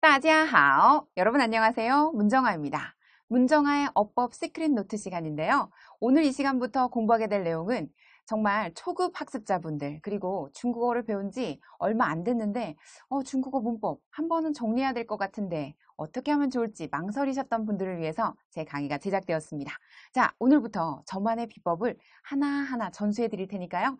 따자하오. 여러분 안녕하세요. 문정아입니다. 문정아의 어법 시크릿 노트 시간인데요. 오늘 이 시간부터 공부하게 될 내용은 정말 초급 학습자분들 그리고 중국어를 배운 지 얼마 안 됐는데 어, 중국어 문법 한 번은 정리해야 될 것 같은데 어떻게 하면 좋을지 망설이셨던 분들을 위해서 제 강의가 제작되었습니다. 자, 오늘부터 저만의 비법을 하나하나 전수해 드릴 테니까요.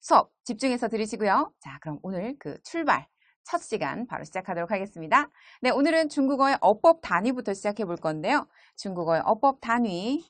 수업 집중해서 들으시고요. 자, 그럼 오늘 그 출발 첫 시간 바로 시작하도록 하겠습니다. 네, 오늘은 중국어의 어법 단위부터 시작해 볼 건데요. 중국어의 어법 단위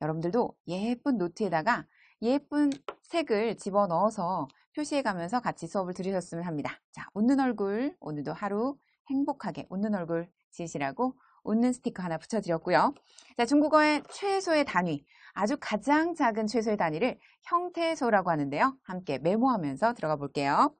여러분들도 예쁜 노트에다가 예쁜 색을 집어넣어서 표시해 가면서 같이 수업을 들으셨으면 합니다. 자, 웃는 얼굴 오늘도 하루 행복하게 웃는 얼굴 지으시라고 웃는 스티커 하나 붙여드렸고요. 자, 중국어의 최소의 단위, 아주 가장 작은 최소의 단위를 형태소라고 하는데요. 함께 메모하면서 들어가 볼게요.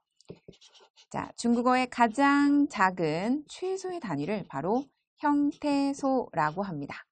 자, 중국어의 가장 작은 최소의 단위를 바로 형태소라고 합니다.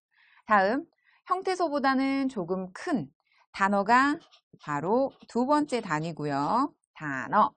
다음, 형태소보다는 조금 큰 단어가 바로 두 번째 단위고요. 단어.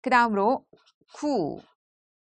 그 다음으로 구,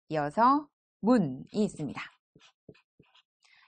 이어서 문이 있습니다.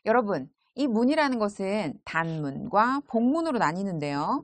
여러분, 이 문이라는 것은 단문과 복문으로 나뉘는데요.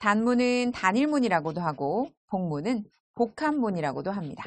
단문은 단일문이라고도 하고 복문은 복합문이라고도 합니다.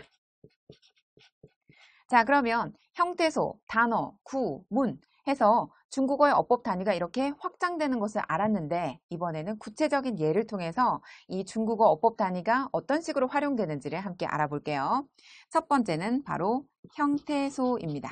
자, 그러면 형태소, 단어, 구, 문 해서 중국어의 어법 단위가 이렇게 확장되는 것을 알았는데 이번에는 구체적인 예를 통해서 이 중국어 어법 단위가 어떤 식으로 활용되는지를 함께 알아볼게요. 첫 번째는 바로 형태소입니다.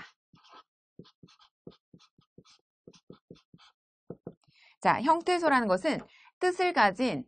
자, 형태소라는 것은 뜻을 가진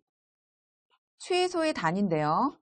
최소의 단위인데요.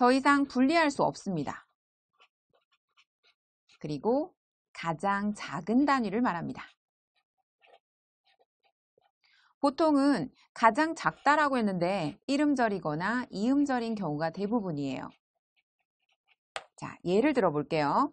더 이상 분리할 수 없습니다. 그리고 가장 작은 단위를 말합니다. 보통은 가장 작다라고 했는데 이름절이거나 이음절인 경우가 대부분이에요. 자, 예를 들어 볼게요.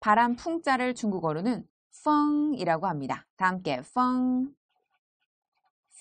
바람 풍자를 중국어로는 펑이라고 합니다. 다 함께 펑,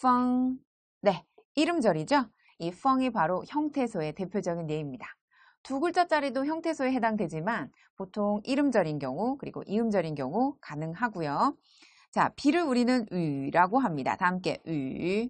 펑. 네, 이름절이죠? 이 펑이 바로 형태소의 대표적인 예입니다. 두 글자짜리도 형태소에 해당되지만 보통 이름절인 경우 그리고 이음절인 경우 가능하고요. 자, 비를 우리는 으라고 합니다. 다 함께 으.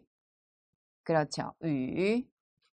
그렇죠. 으.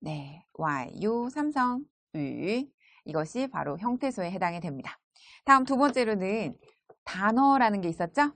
네. 와유 삼성 으. 이것이 바로 형태소에 해당이 됩니다. 다음 두 번째로는 단어라는 게 있었죠?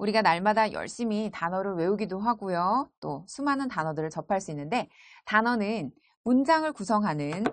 우리가 날마다 열심히 단어를 외우기도 하고요. 또 수많은 단어들을 접할 수 있는데 단어는 문장을 구성하는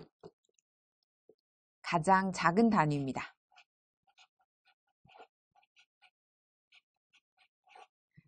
가장 작은 단위입니다.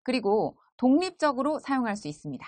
그리고 독립적으로 사용할 수 있습니다.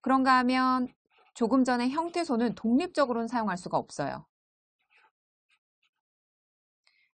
그런가 하면 조금 전에 형태소는 독립적으로는 사용할 수가 없어요.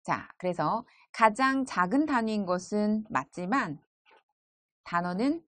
자, 그래서 가장 작은 단위인 것은 맞지만 단어는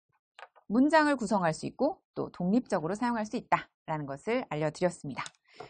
문장을 구성할 수 있고 또 독립적으로 사용할 수 있다라는 것을 알려드렸습니다.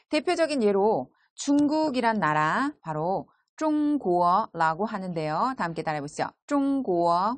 대표적인 예로 중국이란 나라 바로 중고어라고 하는데요. 다 함께 따라해보시죠. 중고어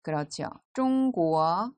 그렇죠. 중고어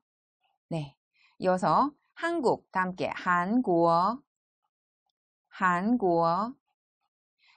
네. 이어서 한국 다 함께 한국어 한국어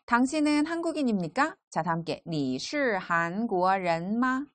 당신은 한국인입니까? 자, 다 함께 你是韩国人吗?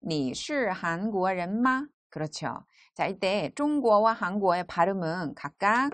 你是韩国人吗? 그렇죠. 자, 이때 중국어와 한국어의 발음은 각각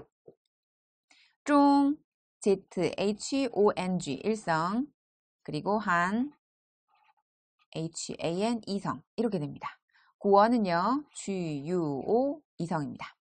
중, Z, H, O, N, G 일성 그리고 한 H, A, N 이성 이렇게 됩니다. 구어는요. G, U, O 이성입니다.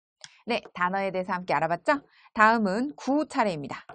네, 단어에 대해서 함께 알아봤죠? 다음은 구 차례입니다.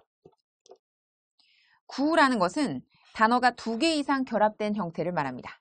구라는 것은 단어가 두 개 이상 결합된 형태를 말합니다.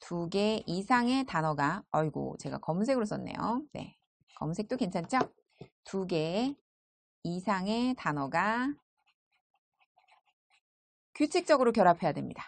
두 개 이상의 단어가 어이고 제가 검은색으로 썼네요. 네, 검은색도 괜찮죠? 두 개 이상의 단어가 규칙적으로 결합해야 됩니다.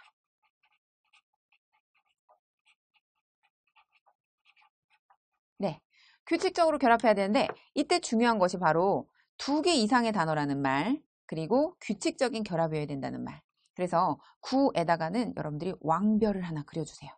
네, 규칙적으로 결합해야 되는데 이때 중요한 것이 바로 두 개 이상의 단어라는 말 그리고 규칙적인 결합이어야 된다는 말. 그래서 구에다가는 여러분들이 왕별을 하나 그려주세요.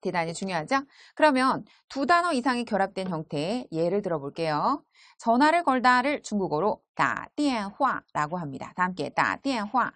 대단히 중요하죠? 그러면 두 단어 이상이 결합된 형태의 예를 들어볼게요. 전화를 걸다를 중국어로 다띠엔화라고 합니다. 다 함께 다띠엔화.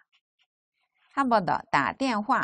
한 번 더 다띠엔화.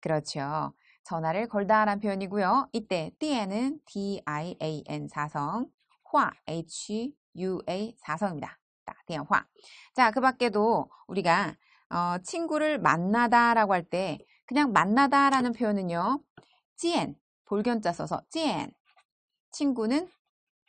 그렇죠. 전화를 걸다란 표현이고요. 이때 띠엔은 D-I-A-N 사성, 화, H, UA4성입니다. 대화. 자, 그 밖에도 우리가 어, 친구를 만나다라고 할 때 그냥 만나다라는 표현은요. 지엔, 볼견자 써서 지엔, 친구는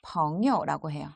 朋友라고 해요.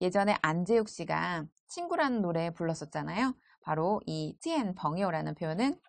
예전에 안재욱 씨가 친구라는 노래 불렀었잖아요. 바로 이 지엔, 朋友라는 표현은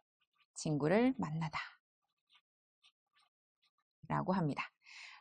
친구를 만나다 라고 합니다.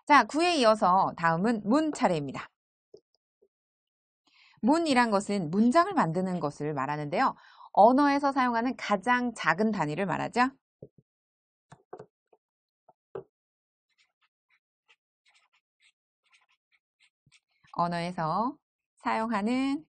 자, 구에 이어서 다음은 문 차례입니다. 문이란 것은 문장을 만드는 것을 말하는데요. 언어에서 사용하는 가장 작은 단위를 말하죠. 언어에서 사용하는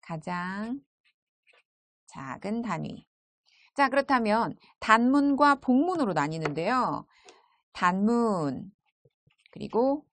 가장 작은 단위. 자, 그렇다면 단문과 복문으로 나뉘는데요. 단문, 그리고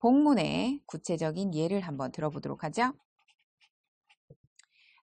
복문의 구체적인 예를 한번 들어보도록 하죠.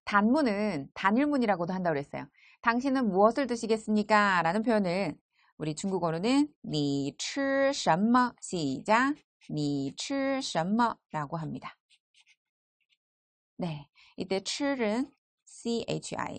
단문은 단일문이라고도 한다고 그랬어요. 당신은 무엇을 드시겠습니까? 라는 표현을 우리 중국어로는 你吃什么? 시작. 你吃什么? 라고 합니다. 네, 이때 吃은 chi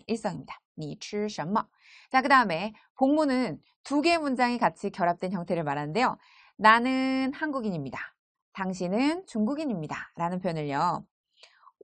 일성입니다. 你吃什么? 자, 그 다음에 복문은 두 개의 문장이 같이 결합된 형태를 말하는데요. 나는 한국인입니다. 당신은 중국인입니다. 라는 표현을요.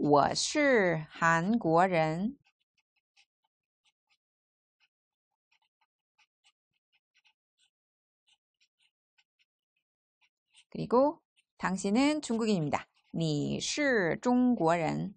我是韩国人. 그리고 당신은 중국인입니다. 你是中国人.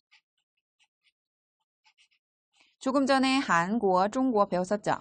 조금 전에 한국, 중국 배웠었죠?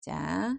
자,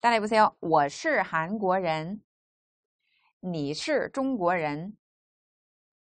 따라해보세요. 我是韩国人. 你是中国人.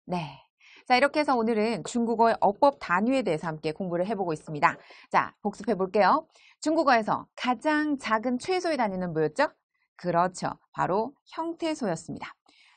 네. 자, 이렇게 해서 오늘은 중국어의 어법 단위에 대해서 함께 공부를 해보고 있습니다. 자, 복습해 볼게요. 중국어에서 가장 작은 최소의 단위는 뭐였죠? 그렇죠. 바로 형태소였습니다.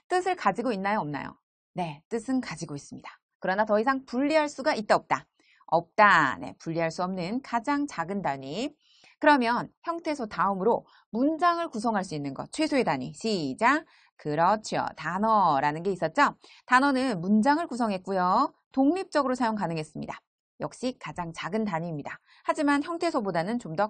뜻을 가지고 있나요? 없나요? 네, 뜻은 가지고 있습니다. 그러나 더 이상 분리할 수가 있다 없다. 없다. 네, 분리할 수 없는 가장 작은 단위. 그러면 형태소 다음으로 문장을 구성할 수 있는 것. 최소의 단위. 시작. 그렇죠. 단어라는 게 있었죠? 단어는 문장을 구성했고요. 독립적으로 사용 가능했습니다. 역시 가장 작은 단위입니다. 하지만 형태소보다는 좀 더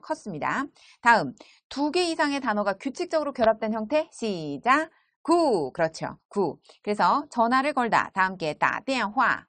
컸습니다. 다음, 두 개 이상의 단어가 규칙적으로 결합된 형태. 시작. 구. 그렇죠. 구. 그래서 전화를 걸다. 다 함께 다电화.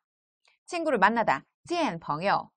친구를 만나다. 见朋友.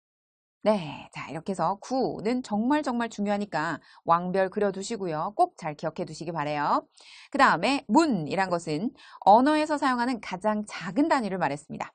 네, 자 이렇게 해서 구는 정말 정말 중요하니까 왕별 그려두시고요. 꼭 잘 기억해 두시기 바래요. 그 다음에 문이란 것은 언어에서 사용하는 가장 작은 단위를 말했습니다.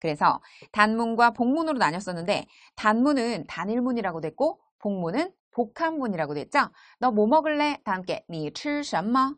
그래서 단문과 복문으로 나뉘었었는데 단문은 단일문이라고 됐고 복문은 복합문이라고 됐죠. 너 뭐 먹을래? 다 함께 你吃什么?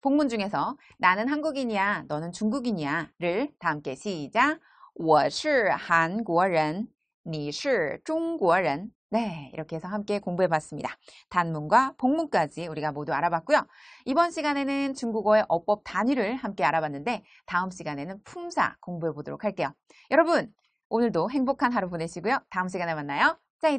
복문 중에서 나는 한국인이야, 너는 중국인이야를 다 함께 시작. 我是韩国人你是中国人 네, 이렇게 해서 함께 공부해 봤습니다. 단문과 복문까지 우리가 모두 알아봤고요. 이번 시간에는 중국어의 어법 단위를 함께 알아봤는데 다음 시간에는 품사 공부해 보도록 할게요. 여러분, 오늘도 행복한 하루 보내시고요. 다음 시간에 만나요. 再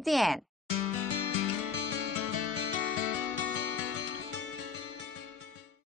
见!